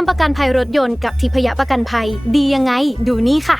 ทำประกันภัยรถยนต์กับทิพยประกันภัยดียังไง ดูนี่ค่ะ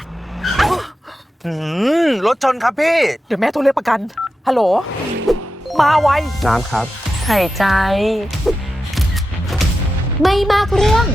อืมรถชนครับพี่ เดี๋ยวแม่โทรเรียกประกัน ฮัลโหล มาไว น้ำครับ หายใจ ไม่มากเรื่อง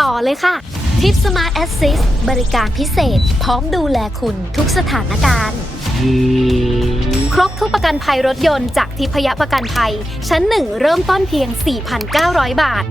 ต่อเลยค่ะ ทิปสมาร์ทแอสซิสบริการพิเศษ พร้อมดูแลคุณทุกสถานการณ์ ครบทุกประกันภัยรถยนต์จากทิพยประกันภัย ชั้นหนึ่งเริ่มต้นเพียง 4,900 บาท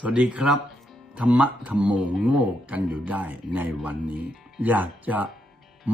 สวัสดีครับ ธรรมะธรรมโมโง่กันอยู่ได้ในวันนี้ อยากจะ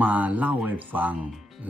มาเล่าให้ฟัง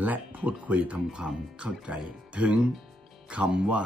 และพูดคุยทำความเข้าใจ ถึงคำว่า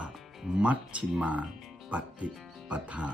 มัชชิมาปฏิปทา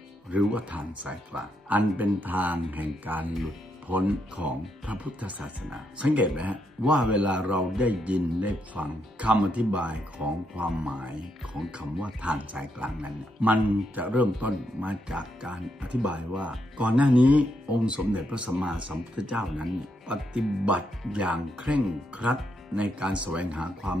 หรือว่าทางสายกลางอันเป็นทางแห่งการหลุดพ้นของพระพุทธศาสนา สังเกตไหมฮะ ว่าเวลาเราได้ยินได้ฟังคำอธิบายของความหมายของคำว่าทางสายกลางนั้น มันจะเริ่มต้นมาจากการอธิบายว่า ก่อนหน้านี้องค์สมเด็จพระสัมมาสัมพุทธเจ้านั้น ปฏิบัติอย่างเคร่งครัดในการแสวงหาความ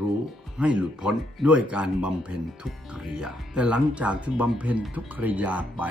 รู้ให้หลุดพ้นด้วยการบำเพ็ญทุกขริยา แต่หลังจากที่บำเพ็ญทุกขริยาไป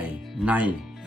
ใน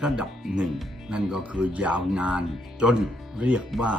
ระดับหนึ่ง นั่นก็คือยาวนานจนเรียกว่า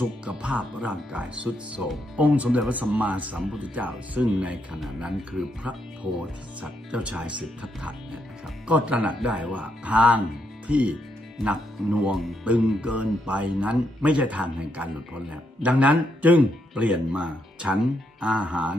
สุขภาพร่างกายสุดโทรมองค์สมเด็จพระสัมมาสัมพุทธเจ้า ซึ่งในขณะนั้นคือพระโพธิสัตว์เจ้าชายสิทธัตถะเนี่ยนะครับก็ตระหนักได้ว่าทางที่หนักหน่วงตึงเกินไปนั้นไม่ใช่ทางแห่งการหลุดพ้นแล้ว ดังนั้นจึงเปลี่ยนมาฉันอาหาร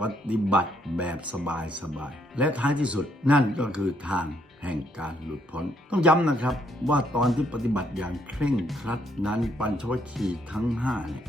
ปฏิบัติแบบสบายสบายๆและท้ายที่สุดนั่นก็คือทาง แห่งการหลุดพ้น ต้องย้ำนะครับว่าตอนที่ปฏิบัติอย่างเคร่งครัดนั้นปัญชวคีทั้งห้าเนี่ย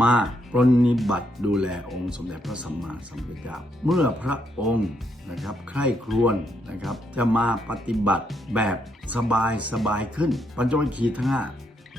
มาปรนนิบัติดูแลองค์สมเด็จพระสัมมาสัมพุทธเจ้า เมื่อพระองค์นะครับใคร่ครวญนะครับ จะมาปฏิบัติแบบสบายสบายขึ้น ปัญจวัคคีย์ทั้งห้า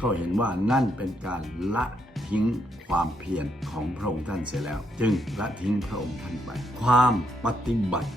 ก็เห็นว่านั่นเป็นการละทิ้งความเพียรของพระองค์ท่านเสียแล้ว จึงละทิ้งพระองค์ท่านไป ความปฏิบัติ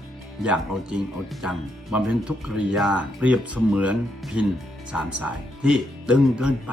อย่างเอาจริงเอาจังบำเพ็ญทุกขริยาเปรียบเสมือนพินสามสาย ที่ตึงเกินไป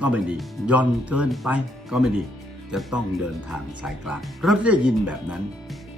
ก็ไม่ดีย่อนเกินไปก็ไม่ดี จะต้องเดินทางสายกลางเราได้ยินแบบนั้น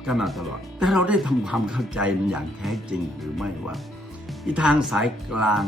กันมาตลอด แต่เราได้ทำความเข้าใจมันอย่างแท้จริงหรือไม่ว่าอีทางสายกลาง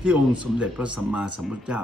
ที่องค์สมเด็จพระสัมมาสัมพุทธเจ้า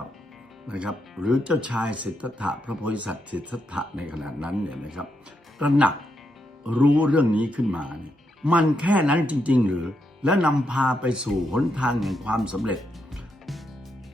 นะครับหรือเจ้าชายสิทธัตถะพระโพธิสัตว์สิทธัตถะในขณะนั้นเนี่ยนะครับตระหนักรู้เรื่องนี้ขึ้นมาเนี่ย มันแค่นั้นจริง ๆ หรือ และนำพาไปสู่หนทางแห่งความสำเร็จ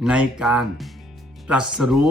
ในการตรัสรู้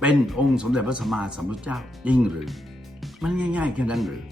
เป็นองค์สมเด็จพระสัมมาสัมพุทธเจ้ายิ่งหรือ มันง่าย ๆ แค่นั้นหรือ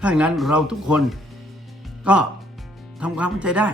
ถ้าอย่างนั้นเราทุกคนก็ทำความเข้าใจได้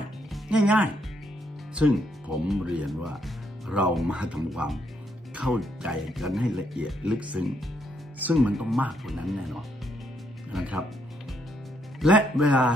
ง่าย ๆ ซึ่งผมเรียนว่าเรามาทำความเข้าใจกันให้ละเอียดลึกซึ้งซึ่งมันต้องมากกว่านั้นแน่นอนนะครับ และเวลา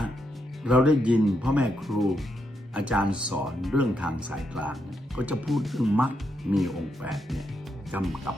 เราได้ยินพ่อแม่ครูอาจารย์สอนเรื่องทางสายกลาง ก็จะพูดเรื่องมรรคมีองค์แปดเนี่ยกำกับ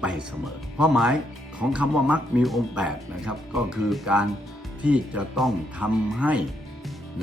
ไปเสมอความหมายของคำว่ามรรคมีองค์แปดนะครับ ก็คือการที่จะต้องทำให้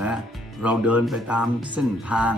นะเราเดินไปตามเส้นทาง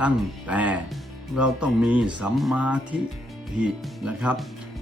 ตั้งแต่เราต้องมีสัมมาทิฏฐินะครับ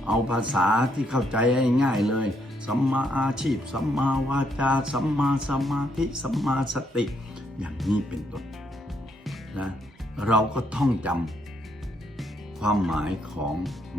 เอาภาษาที่เข้าใจง่ายๆเลย สัมมาอาชีพ สัมมาวาจา สัมมาสมาธิ สัมมาสติ อย่างนี้เป็นต้นนะเราก็ท่องจำความหมายของ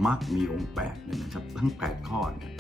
มรรคมีองค์แปดเนี่ยนะครับ ทั้ง 8 ข้อเนี่ย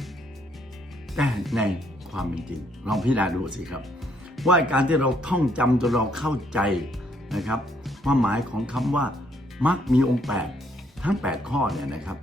แต่ในความเป็นจริงลองพิจารณาดูสิครับ ว่าการที่เราท่องจำจนเราเข้าใจนะครับความหมายของคำว่ามักมีองค์8ทั้ง 8 ข้อเนี่ยนะครับ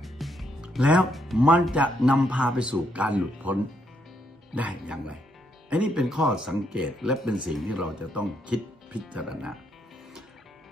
แล้วมันจะนำพาไปสู่การหลุดพ้นได้อย่างไร อันนี้เป็นข้อสังเกตและเป็นสิ่งที่เราจะต้องคิดพิจารณา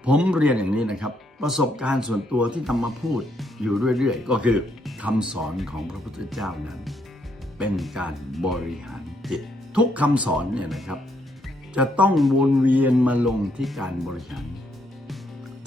ผมเรียนอย่างนี้นะครับ ประสบการณ์ส่วนตัวที่ทำมาพูดอยู่เรื่อยๆ ก็คือคำสอนของพระพุทธเจ้านั้น เป็นการบริหารจิต ทุกคำสอนเนี่ยนะครับ จะต้องวนเวียนมาลงที่การบริหาร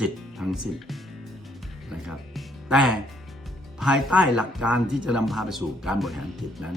จิตทั้งสิ้นนะครับ แต่ ภายใต้หลักการที่จะนำพาไปสู่การบริหารจิตนั้น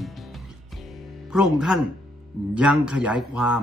พระองค์ท่านยังขยายความ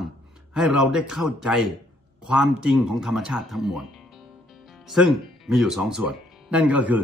ให้เราได้เข้าใจความจริงของธรรมชาติทั้งมวล ซึ่งมีอยู่สองส่วน นั่นก็คือ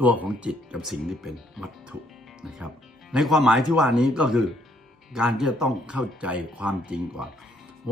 ตัวของจิตกับสิ่งที่เป็นวัตถุนะครับ ในความหมายที่ว่านี้ก็คือ การที่จะต้องเข้าใจความจริงก่อน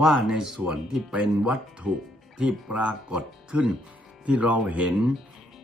ว่าในส่วนที่เป็นวัตถุที่ปรากฏขึ้น ที่เราเห็น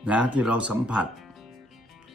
นะที่เราสัมผัส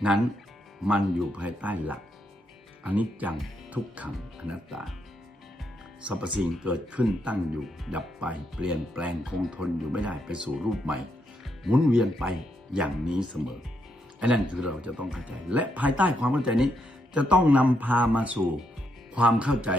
นั้นมันอยู่ภายใต้หลักอนิจจังทุกขังอนัตตาสรรพสิ่งเกิดขึ้นตั้งอยู่ ดับไปเปลี่ยนแปลงคงทนอยู่ไม่ได้ไปสู่รูปใหม่หมุนเวียนไปอย่างนี้เสมออันนั้นคือเราจะต้องเข้าใจ และภายใต้ความเข้าใจนี้ จะต้องนำพามาสู่ความเข้าใจ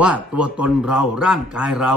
ว่าตัวตนเราร่างกายเรา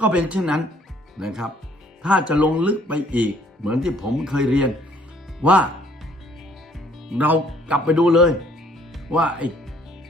ก็เป็นเช่นนั้นนะครับ ถ้าจะลงลึกไปอีกเหมือนที่ผมเคยเรียนว่า เรากลับไปดูเลย ว่าไอ้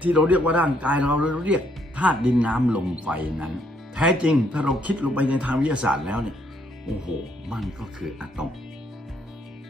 ที่เราเรียกว่าร่างกายเราเราเรียกธาตุดินน้ำลมไฟนั้น แท้จริงถ้าเราคิดลงไปในทางวิทยาศาสตร์แล้วเนี่ยโอ้โห มันก็คืออะตอม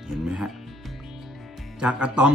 เห็นไหมฮะ จากอะตอม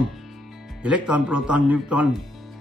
อิเล็กตรอนโปรตอนนิวตรอน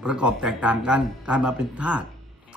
ประกอบแตกต่างกันกลายมาเป็นธาตุ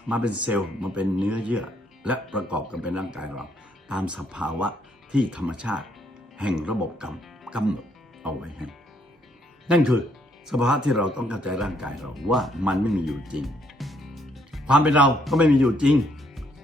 มาเป็นเซลล์มาเป็นเนื้อเยื่อ และประกอบกันเป็นร่างกายเรา ตามสภาวะที่ธรรมชาติ แห่งระบบกรรมกำหนดเอาไว้ให้ นั่นคือสภาวะที่เราต้องเข้าใจร่างกายเราว่ามันไม่มีอยู่จริง ความเป็นเราก็ไม่มีอยู่จริง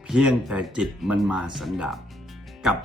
เพียงแต่จิตมันมาสันดาบกับ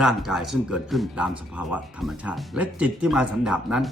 ร่างกายซึ่งเกิดขึ้นตามสภาวะธรรมชาติ และจิตที่มาสันดาบนั้น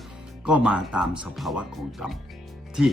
ก็มาตามสภาวะของกรรมที่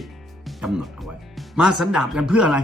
กำหนดเอาไว้ มาสันดาบกันเพื่ออะไร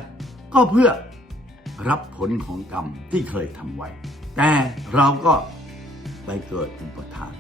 ก็เพื่อรับผลของกรรมที่เคยทำไว้ แต่เราก็ไปเกิดอุปทาน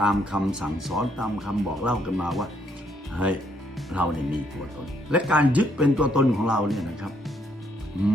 ตามคำสั่งสอนตามคำบอกเล่ากันมาว่าเฮ้ยเราเนี่ยมีตัวตน และการยึดเป็นตัวตนของเราเนี่ยนะครับ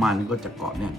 มันก็จะเกาะแน่น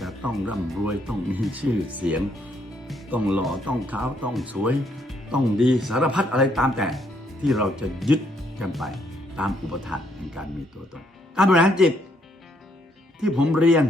จะต้องร่ำรวยต้องมีชื่อเสียง ต้องหล่อต้องขาวต้องสวย ต้องดีสารพัดอะไรตามแต่ที่เราจะยึดกันไปตามอุปทานแห่งการมีตัวตน การบริหารจิต ที่ผมเรียน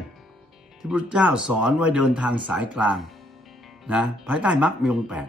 ที่พระเจ้าสอนไว้เดินทางสายกลางนะภายใต้มรรคมีองค์แปด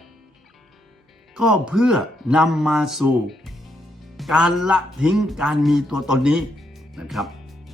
ก็เพื่อนำมาสู่ การละทิ้งการมีตัวตนนี้นะครับ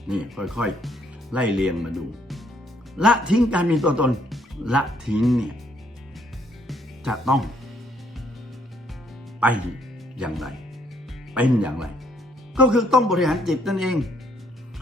นี่ค่อยๆ ไล่เรียงมาดู ละทิ้งการมีตัวตน ละทิ้งเนี่ยจะต้อง ไปอย่างไร เป็นอย่างไร ก็คือต้องบริหารจิตนั่นเอง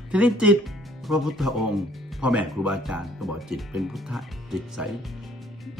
ทีนี้จิตพระพุทธองค์พ่อแม่ครูบาอาจารย์ก็บอกจิตเป็นพุทธะจิตใส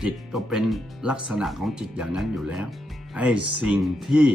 จิตก็เป็นลักษณะของจิตอย่างนั้นอยู่แล้ว ไอ้สิ่งที่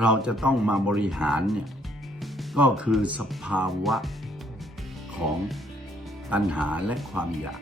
เราจะต้องมาบริหารเนี่ยก็คือสภาวะของตัณหาและความอยาก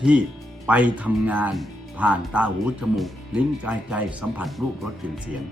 ที่ไปทำงานผ่านตาหูจมูก ลิ้นกายใจสัมผัสรูปรสกลิ่นเสียง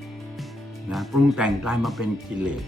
นะปรุงแต่งกลายมาเป็นกิเลส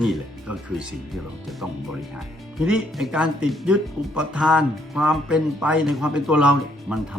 นี่แหละก็คือสิ่งที่เราจะต้องบริหาร ทีนี้ไอการติดยึดอุปทาน ความเป็นไปในความเป็นตัวเราเนี่ยมันท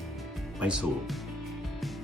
ำไปสู่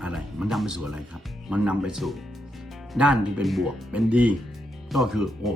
อะไร มันนำไปสู่อะไรครับ มันนำไปสู่ ด้านที่เป็นบวกเป็นดี ก็คือโอ้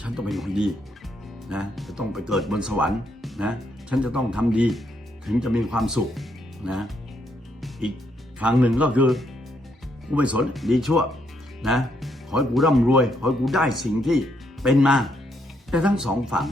ฉันต้องเป็นคนดีนะจะต้องไปเกิดบนสวรรค์นะฉันจะต้องทำดีถึงจะมีความสุขนะอีกฝั่งหนึ่งก็คือกูไม่สนดีชั่วนะขอให้กูร่ำรวยขอให้กูได้สิ่งที่เป็นมา แต่ทั้งสองฝั่ง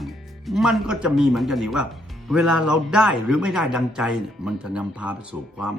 มันก็จะมีเหมือนกันอีกว่า เวลาเราได้หรือไม่ได้ดังใจเนี่ยมันจะนำพาไปสู่ความ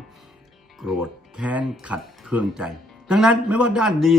โกรธ แค้นขัดเคืองใจ ดังนั้นไม่ว่าด้านดี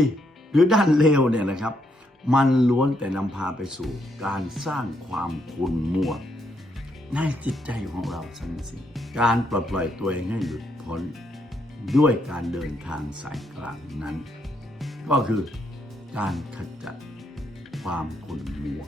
หรือด้านเลวเนี่ยนะครับ มันล้วนแต่นำพาไปสู่การสร้างความขุ่นมัวในจิตใจของเราทั้งสิ้นการปลดปล่อยตัวเองให้หลุดพ้นด้วยการเดินทางสายกลางนั้น ก็คือการขจัดความขุ่นมัว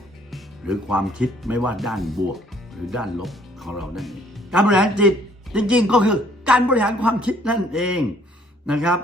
หรือความคิดไม่ว่าด้านบวกหรือด้านลบของเรานั่นเองการบริหารจิต จริงๆก็คือการบริหารความคิดนั่นเองนะครับ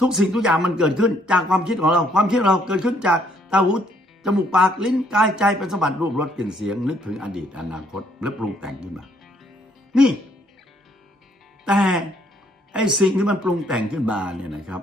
ทุกสิ่งทุกอย่างมันเกิดขึ้นจากความคิดของเรา ความคิดเราเกิดขึ้นจากตาหูจมูกปากลิ้นกายใจเป็นสมบัติรูปรสกลิ่นเสียง นึกถึงอดีตอนาคต และปรุงแต่งขึ้นมา นี่ แต่ไอ้สิ่งที่มันปรุงแต่งขึ้นมาเนี่ยนะครับ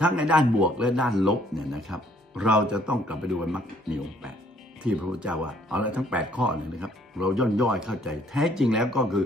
ทั้งในด้านบวกและด้านลบเนี่ยนะครับ เราจะต้องกลับไปดูมรรคมีองค์แปดที่พระพุทธเจ้าว่าเอาละทั้ง 8 ข้อเนี่ยนะครับ เราย่นย่อยเข้าใจแท้จริงแล้วก็คือ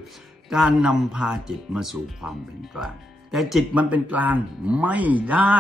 การนำพาจิตมาสู่ความเป็นกลาง แต่จิตมันเป็นกลางไม่ได้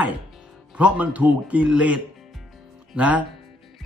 เพราะมันถูกกิเลสนะ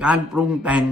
การปรุงแต่ง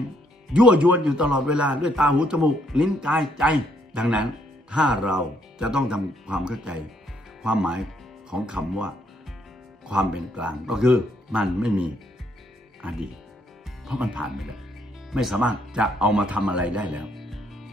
ยั่วยวนอยู่ตลอดเวลาด้วยตาหูจมูก ลิ้นกายใจ ดังนั้นถ้าเราจะต้องทำความเข้าใจ ความหมายของคำว่า ความเป็นกลางก็คือมันไม่มีอดีต เพราะมันผ่านไปแล้ว ไม่สามารถจะเอามาทำอะไรได้แล้ว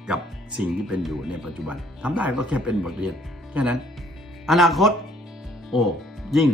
กับ สิ่งที่เป็นอยู่ในปัจจุบันทำได้ก็แค่เป็นบทเรียนแค่นั้น อนาคต โอ้ยิ่ง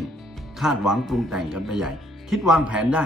คาดหวังปรุงแต่งกันไปใหญ่ คิดวางแผนได้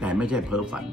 แต่ไม่ใช่เพ้อฝัน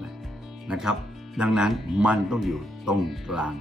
นะครับ ดังนั้นมันต้องอยู่ตรงกลาง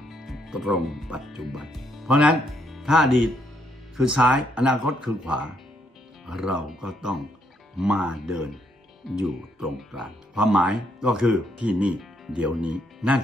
ตรงปัจจุบัน เพราะฉะนั้นถ้าอดีตคือซ้ายอนาคตคือขวา เราก็ต้องมาเดินอยู่ตรงกลางความหมายก็คือที่นี่เดี๋ยวนี้นั่น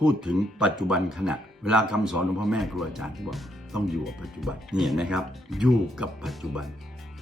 พูดถึงปัจจุบันขณะ เวลาคำสอนของพ่อแม่ครูอาจารย์ที่บอกต้องอยู่กับปัจจุบันนี่เห็นไหมครับ อยู่กับปัจจุบัน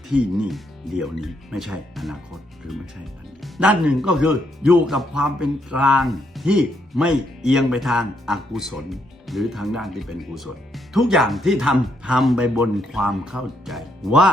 ที่นี่เดี๋ยวนี้ไม่ใช่อนาคตหรือไม่ใช่อดีตด้านหนึ่งก็คืออยู่กับความเป็นกลางที่ไม่เอียงไปทางอากุศล หรือทางด้านที่เป็นกุศล ทุกอย่างที่ทำทำไปบนความเข้าใจว่า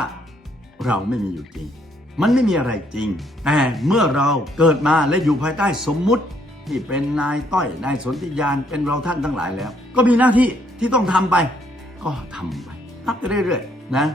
เราไม่มีอยู่จริง มันไม่มีอะไรจริงแต่เมื่อเราเกิดมาและอยู่ภายใต้สมมุติ ที่เป็นนายต้อยนายสนธิยานเป็นเราท่านทั้งหลายแล้ว ก็มีหน้าที่ที่ต้องทำไป ก็ทำไปทำไปเรื่อยๆนะ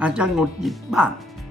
อาจจะหงดหงิดบ้าง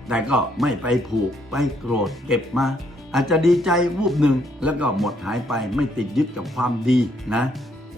แต่ก็ไม่ไปผูกไปโกรธเก็บมา อาจจะดีใจวูบหนึ่งแล้วก็หมดหายไปไม่ติดยึดกับความดีนะ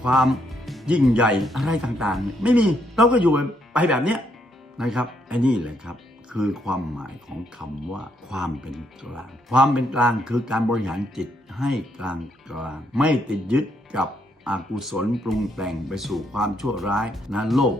ความยิ่งใหญ่อะไรต่างๆ ไม่มีเราก็อยู่ไปแบบเนี้ยนะครับไอ้นี่แหละครับ คือความหมายของคำว่า ความเป็นกลาง ความเป็นกลางคือการบริหารจิตให้กลางกลาง ไม่ติดยึดกับอกุศลปรุงแต่งไปสู่ความชั่วร้ายนะโลภ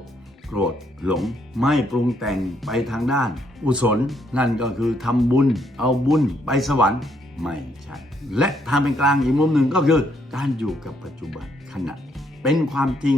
โกรธหลง ไม่ปรุงแต่งไปทางด้านกุศลนั่นก็คือทำบุญ เอาบุญไปสวรรค์ไม่ใช่ และทางเป็นกลางอีกมุมหนึ่งก็คือการอยู่กับปัจจุบันขณะ เป็นความจริง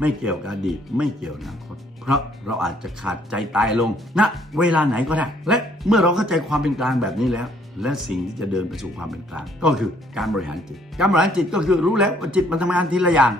ไม่เกี่ยวกับอดีตไม่เกี่ยวอนาคต เพราะเราอาจจะขาดใจตายลงณเวลาไหนก็ได้ และเมื่อเราเข้าใจความเป็นกลางแบบนี้แล้ว และสิ่งที่จะเดินไปสู่ความเป็นกลาง ก็คือการบริหารจิต การบริหารจิตก็คือรู้แล้วว่าจิตมันทำงานทีละอย่าง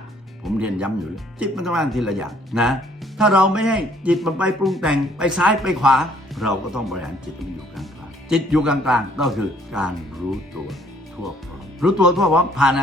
ผมเรียนย้ำอยู่เลยจิตมันทำงานทีละอย่างนะ ถ้าเราไม่ให้จิตมันไปปรุงแต่งไปซ้ายไปขวา เราก็ต้องบริหารจิตให้มันอยู่กลางกลางจิตอยู่กลางกลางก็คือการรู้ตัวทั่วพร้อมรู้ตัวทั่วพร้อมผ่านอะไร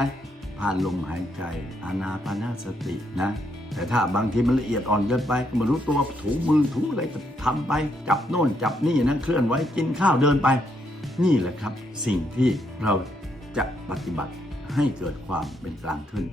ผ่านลมหายใจอานาปานาสตินะ แต่ถ้าบางทีมันละเอียดอ่อนเกินไปก็มารู้ตัวถูมือถูอะไรก็ทำไป จับโน่นจับนี่นะเคลื่อนไหวกินข้าวเดินไป นี่แหละครับ สิ่งที่เราจะปฏิบัติให้เกิดความเป็นกลางขึ้น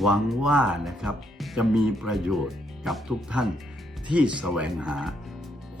หวังว่านะครับจะมีประโยชน์กับทุกท่านที่แสวงหา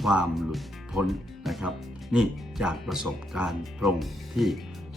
ความหลุดพ้นนะครับ นี่จากประสบการณ์ตรงที่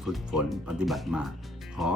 ฝึกฝนปฏิบัติมา ขอ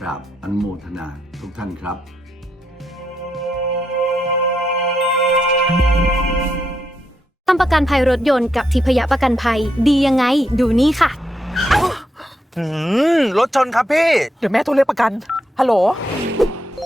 กราบอนโมทนาทุกท่านครับ ทำประกันภัยรถยนต์กับทิพยประกันภัย ดียังไง ดูนี่ค่ะอืมรถชนครับพี่ เดี๋ยวแม่โทรเรียกประกัน ฮัลโหล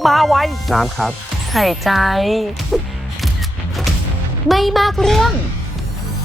มาไว น้ำครับ หายใจ ไม่มากเรื่อง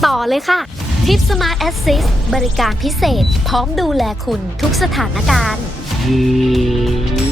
ต่อเลยค่ะ ทิป Smart Assist บริการพิเศษ พร้อมดูแลคุณทุกสถานการณ์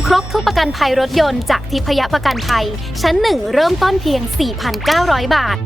ครบทุกประกันภัยรถยนต์จากทิพยประกันภัย ชั้นหนึ่งเริ่มต้นเพียง 4,900 บาท